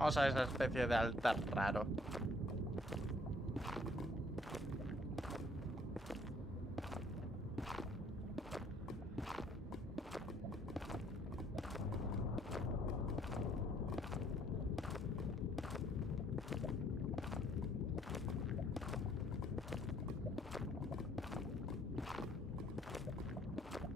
Vamos a esa especie de altar raro.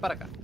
Para acá.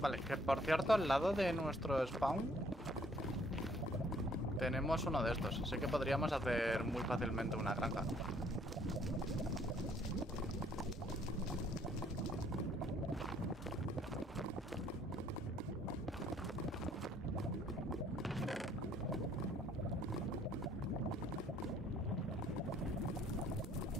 Vale, que por cierto, al lado de nuestro spawn tenemos uno de estos. Así que podríamos hacer muy fácilmente una granja.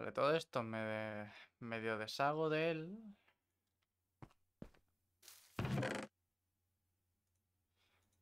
Vale, todo esto me medio deshago de él.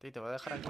Sí, te voy a dejar aquí.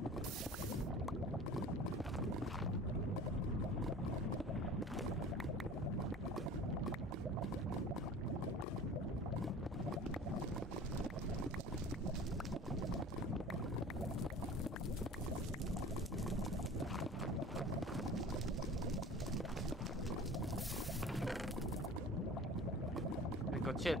chat.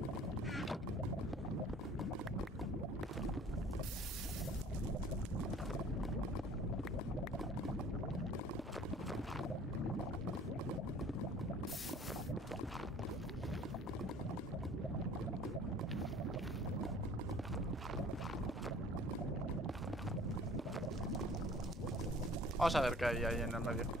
Vamos a ver qué hay ahí en el medio.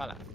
Hala.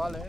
Vale.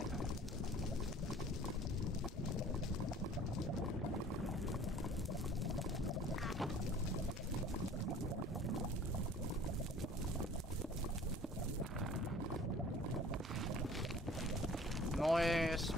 No es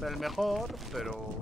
el mejor, pero...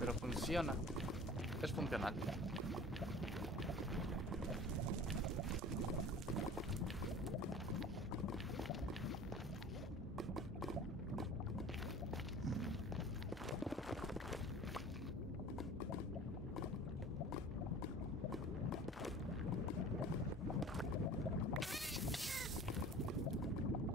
Pero funciona. Es funcional.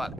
Vale.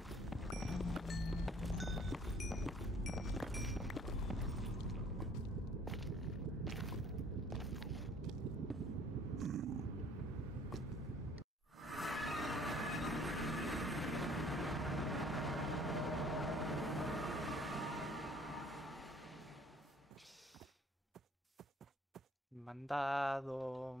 Mandado.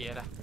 Aquí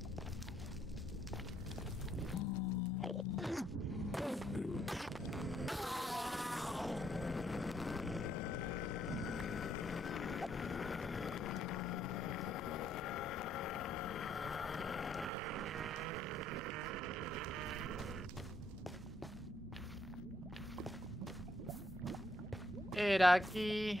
era. Aquí.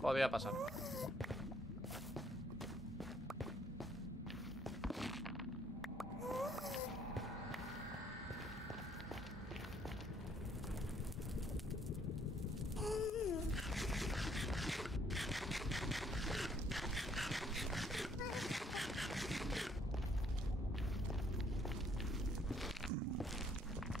Podría pasar.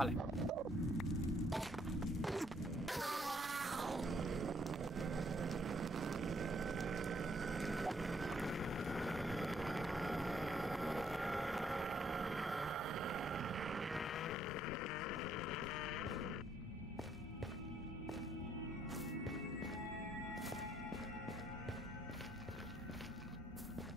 Vale.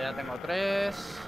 Vale, ya tengo tres.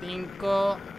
Cinco.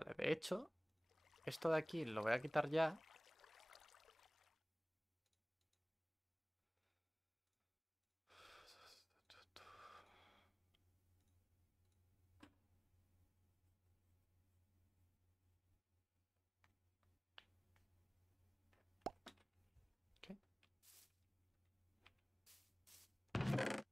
Vale, de hecho, esto de aquí lo voy a quitar ya.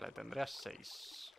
Vale, tendría seis.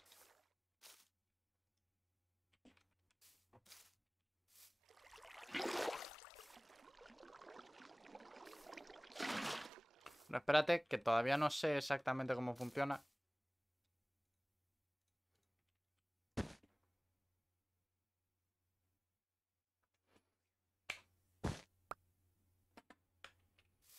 No, espérate, que todavía no sé exactamente cómo funciona.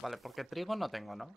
Vale, porque trigo no tengo, ¿no?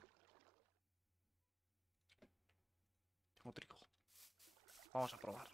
Tengo trigo. Vamos a probar.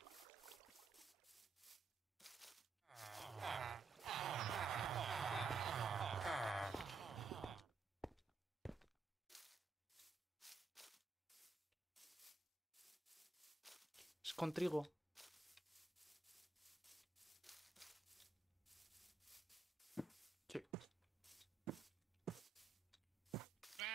Es con trigo.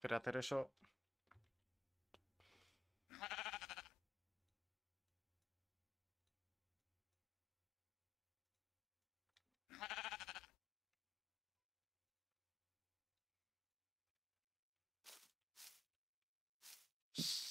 Quería hacer eso.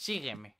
Sígueme.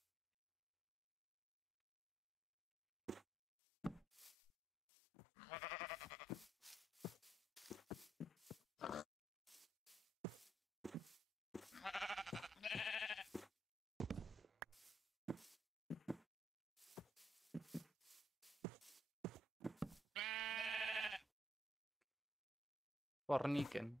Forniquen.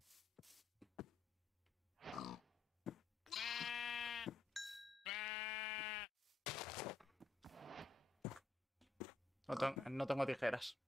No, no tengo tijeras.